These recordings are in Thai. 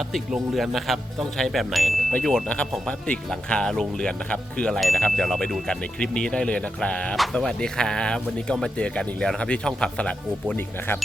ลาสติกโรงเรือนนะครับ ต้องใช้แบบไหนประโยชน์นะครับของพลาสติกหลังคาโรงเรือนนะครับ คืออะไรนะครับ เดี๋ยวเราไปดูกันในคลิปนี้ได้เลยนะครับ สวัสดีครับ วันนี้ก็มาเจอกันอีกแล้วนะครับ ที่ช่องผักสลัดโอโปนิกนะครับ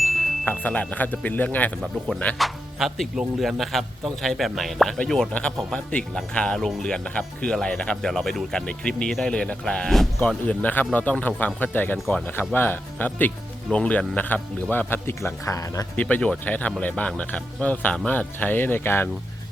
ผักสลัดนะครับจะเป็นเรื่องง่ายสำหรับทุกคนนะพลาสติกโรงเรือนนะครับต้องใช้แบบไหนนะประโยชน์นะครับของพลาสติกหลังคาโรงเรือนนะครับคืออะไรนะครับเดี๋ยวเราไปดูกันในคลิปนี้ได้เลยนะครับก่อนอื่นนะครับเราต้องทำความเข้าใจกันก่อนนะครับว่าพลาสติก โรงเรือนนะครับ หรือว่าพลาสติกหลังคานะมีประโยชน์ใช้ทำอะไรบ้างนะครับ ก็สามารถใช้ในการ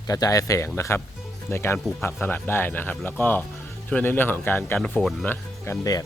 กระจายแสงนะครับ ในการปลูกผักสลัดได้นะครับ แล้วก็ช่วยในเรื่องของการกันฝนนะกันแดด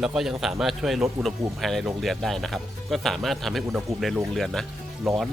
แล้วก็ยังสามารถช่วยลดอุณหภูมิภายในโรงเรือนได้นะครับ ก็สามารถทำให้อุณหภูมิในโรงเรือนนะร้อน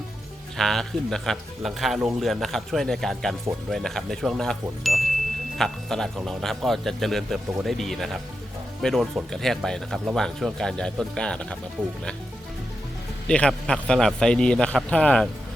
ช้าขึ้นนะครับ หลังคาโรงเรือนนะครับ ช่วยในการกันฝนด้วยนะครับ ในช่วงหน้าฝนเนาะผักสลัดของเรานะครับ ก็จะเจริญเติบโตได้ดีนะครับ ไม่โดนฝนกระแทกไปนะครับ ระหว่างช่วงการย้ายต้นกล้านะครับ มาปลูกนะนี่ครับผักสลัดไซนีนะครับ ถ้า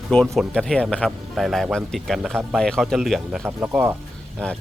โดนฝนกระแทกนะครับหลายๆวันติดกันนะครับ ใบเขาจะเหลืองนะครับ แล้วก็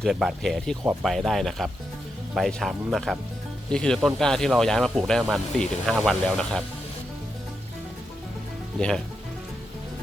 เกิดบาดแผลที่ขอบใบได้นะครับ ใบช้ำนะครับ นี่คือต้นกล้าที่เราย้ายมาปลูกได้ประมาณ4-5 วันแล้วนะครับนี่ฮะ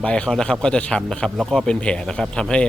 ใบเขานะครับก็จะช้ำนะครับ แล้วก็เป็นแผลนะครับทำให้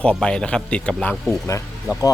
ขอบใบนะครับ ติดกับรางปลูกนะ แล้วก็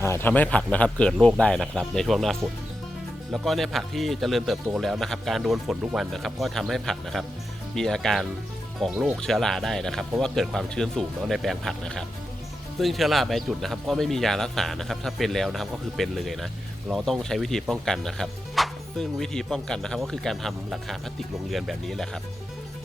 อ่าทำให้ผักนะครับเกิดโรคได้นะครับในช่วงหน้าฝนแล้วก็ในผักที่จเจริญเติบโตแล้วนะครับ การโดนฝนทุกวันนะครับ ก็ทำให้ผักนะครับ มีอาการของโรคเชื้อราได้นะครับ เพราะว่าเกิดความชื้นสูงเนาะในแปลงผักนะครับ ซึ่งเชื้อราใบจุดนะครับ ก็ไม่มียารักษานะครับ ถ้าเป็นแล้วนะครับก็คือเป็นเลยนะเราต้องใช้วิธีป้องกันนะครับ ซึ่งวิธีป้องกันนะครับ ก็คือการทำหลังคาพลาสติกโรงเรือนแบบนี้แหละครับ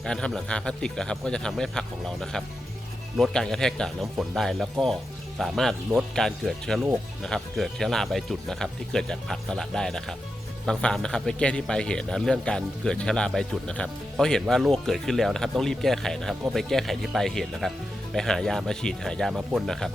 การทำหลังคาพลาสติกนะครับ ก็จะทำให้ผักของเรานะครับลดการกระแทกจากน้ำฝนได้แล้วก็ สามารถลดการเกิดเชื้อโรคนะครับ เกิดเชื้อราใบจุดนะครับ ที่เกิดจากผักสลัดได้นะครับบางฟาร์มนะครับไปแก้ที่ปลายเหตุนะเรื่องการเกิดเชื้อราใบจุดนะครับเพราะเห็นว่าโรคเกิดขึ้นแล้วนะครับ ต้องรีบแก้ไขนะครับ ก็ไปแก้ไขที่ปลายเหตุนะครับ ไปหายามาฉีดหายามาพ่นนะครับ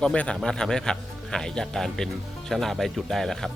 ก็ไม่สามารถทำให้ผักหายจากการเป็นเชื้อราใบจุดได้นะครับ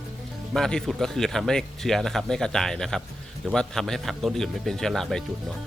มากที่สุดก็คือทำให้เชื้อนะครับ ไม่กระจายนะครับ หรือว่าทำให้ผักต้นอื่นไม่เป็นเชื้อราใบจุดเนาะ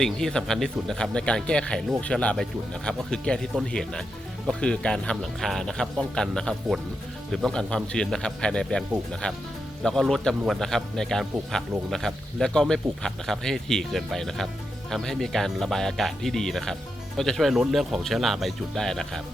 สิ่งที่สำคัญที่สุดนะครับในการแก้ไขโรคเชื้อราใบจุดนะครับ ก็คือแก้ที่ต้นเหตุนะ ก็คือการทำหลังคานะครับป้องกันนะครับฝนหรือป้องกันความชื้นนะครับ ภายในแปลงปลูกนะครับ แล้วก็ลดจำนวนนะครับในการปลูกผักลงนะครับ แล้วก็ไม่ปลูกผักนะครับ ให้ถี่เกินไปนะครับทำให้มีการระบายอากาศที่ดีนะครับ ก็จะช่วยลดเรื่องของเชื้อราใบจุดได้นะครับ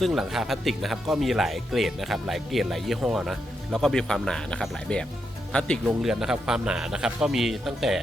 ซึ่งหลังคาพลาสติกนะครับ ก็มีหลายเกรดนะครับ หลายเกรดหลายยี่ห้อนะแล้วก็มีความหนานะครับ หลายแบบพลาสติกโรงเรือนนะครับ ความหนานะครับ ก็มีตั้งแต่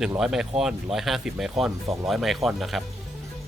100 ไมครอน 150 ไมครอน 200 ไมครอนนะครับ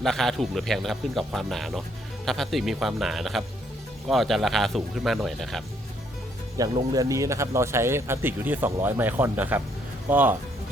ราคาถูกหรือแพงนะครับ ขึ้นกับความหนาเนาะ ถ้าพลาสติกมีความหนานะครับ ก็จะราคาสูงขึ้นมาหน่อยนะครับ อย่างโรงเรือนนี้นะครับ เราใช้พลาสติกอยู่ที่ 200 ไมครอนนะครับ ก็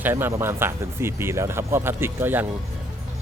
ใช้มาประมาณ 3-4 ปีแล้วนะครับ ก็พลาสติกก็ยัง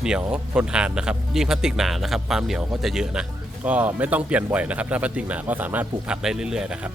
เหนียวทนทานนะครับ ยิ่งพลาสติกหนานะครับ ความเหนียวก็จะเยอะนะ ก็ไม่ต้องเปลี่ยนบ่อยนะครับ ถ้าพลาสติกหนาก็สามารถปลูกผักได้เรื่อยๆนะครับ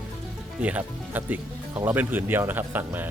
นี่ครับพลาสติกของเราเป็นผืนเดียวนะครับ สั่งมา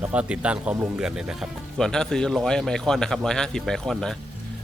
แล้วก็ติดตั้งพร้อมลงเรือนเลยนะครับ ส่วนถ้าซื้อ 100 ไมครอนนะครับ 150 ไมครอนนะ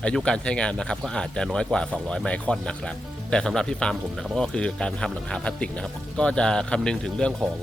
อายุการใช้งานนะครับก็อาจจะน้อยกว่า 200 ไมครอนนะครับแต่สำหรับที่ฟาร์มผมนะครับก็คือการทำหลังคาพลาสติกนะครับ ก็จะคำนึงถึงเรื่องของ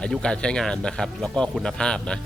อายุการใช้งานนะครับ แล้วก็คุณภาพนะ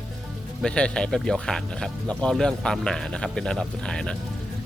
ไม่ใช่ใช้แป๊บเดียวขาดนะครับ แล้วก็เรื่องความหนานะครับ เป็นอันดับสุดท้ายนะ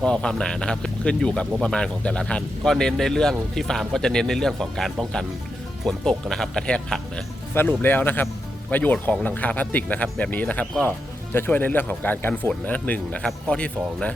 ก็ความหนานะครับขึ้นอยู่กับงบประมาณของแต่ละท่าน ก็เน้นในเรื่องที่ฟาร์มก็จะเน้นในเรื่องของการป้องกันฝนตกนะครับ กระแทกผักนะสรุปแล้วนะครับ ประโยชน์ของหลังคาพลาสติกนะครับ แบบนี้นะครับก็จะช่วยในเรื่องของการกันฝนนะหนึ่งนะครับ ข้อที่สองนะ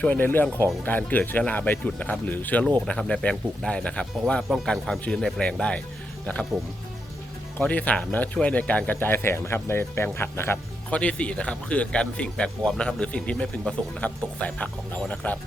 ช่วยในเรื่องของการเกิดเชื้อราใบจุดนะครับหรือเชื้อโรคนะครับในแปลงปลูกได้นะครับ เพราะว่าป้องกันความชื้นในแปลงได้นะครับผมข้อที่สามนะช่วยในการกระจายแสงนะครับในแปลงผักนะครับ ข้อที่สี่นะครับก็คือการสิ่งแปลกปลอมนะครับ หรือสิ่งที่ไม่พึงประสงค์นะครับตกใส่ผักของเรานะครับ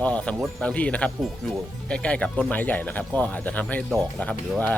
ก็สมมุติบางที่นะครับปลูกอยู่ใกล้ ๆ กับต้นไม้ใหญ่นะครับ ก็อาจจะทำให้ดอกนะครับ หรือว่า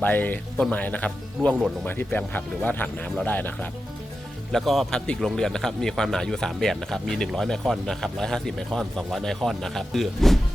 ใบต้นไม้นะครับร่วงหล่นลงมาที่แปลงผักหรือว่าถังน้ำเราได้นะครับ แล้วก็พลาสติกโรงเรือนนะครับมีความหนาอยู่ 3 แบบนะครับมี 100 ไมครอนนะครับ150 ไมครอน 200 ไมครอนนะครับคือ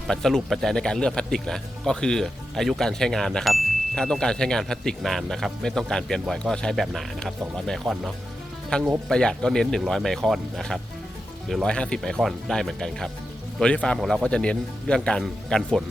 ปัจสรุปปัจจัยในการเลือกพลาสติกนะก็คืออายุการใช้งานนะครับถ้าต้องการใช้งานพลาสติกนานนะครับไม่ต้องการเปลี่ยนบ่อยก็ใช้แบบหนานะครับ200 ไมครอนเนาะถ้างบประหยัดก็เน้น 100 ไมครอนนะครับหรือ 150 ไมครอนได้เหมือนกันครับโดยที่ฟาร์มของเราก็จะเน้นเรื่องการการฝน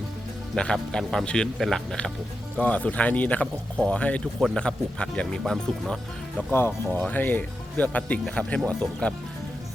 นะครับการความชื้นเป็นหลักนะครับผม ก็สุดท้ายนี้นะครับก็ขอให้ทุกคนนะครับปลูกผักอย่างมีความสุขเนาะแล้วก็ขอให้เลือกพลาสติกนะครับให้เหมาะสมกับ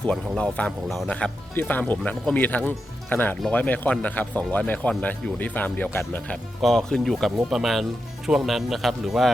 ส่วนของเราฟาร์มของเรานะครับ ที่ฟาร์มผมนะก็มีทั้งขนาด 100 ไมครอนนะครับ 200 ไมครอนนะอยู่ที่ฟาร์มเดียวกันนะครับ ก็ขึ้นอยู่กับงบประมาณช่วงนั้นนะครับ หรือว่า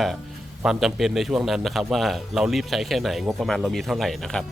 ความจำเป็นในช่วงนั้นนะครับ ว่าเรารีบใช้แค่ไหนงบประมาณเรามีเท่าไหร่นะครับ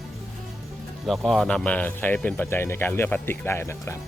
แล้วก็นำมาใช้เป็นปัจจัยในการเลือกพลาสติกได้นะครับ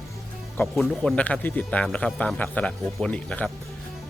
ขอบคุณทุกคนนะครับที่ติดตามนะครับฟาร์มผักสลัดโอโปนิกนะครับ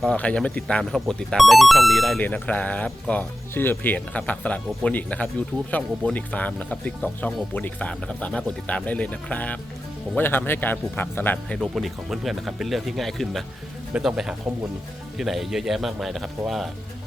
ก็ใครยังไม่ติดตามนะครับกดติดตามได้ที่ช่องนี้ได้เลยนะครับ ก็ชื่อเพจนะครับผักสลัดโอโปนิกนะครับ YouTube ช่องโอโปนิกฟาร์มนะครับ TikTok ช่องโอโปนิกฟาร์มนะครับสามารถกดติดตามได้เลยนะครับ ผมก็จะทำให้การปลูกผักสลัดไฮโดรโปนิกของเพื่อนๆนะครับเป็นเรื่องที่ง่ายขึ้นนะไม่ต้องไปหาข้อมูลที่ไหนเยอะแยะมากมายนะครับ เพราะว่า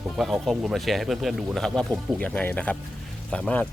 ผมก็เอาข้อมูลมาแชร์ให้เพื่อนๆดูนะครับ ว่าผมปลูกยังไงนะครับ สามารถ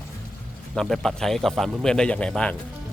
นำไปปรับใช้กับฟาร์มเพื่อนๆได้อยังไงบ้าง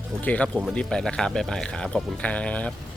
โอเคครับผมวันนี้ไปแล้วครับบ๊ายบายครับขอบคุณครับ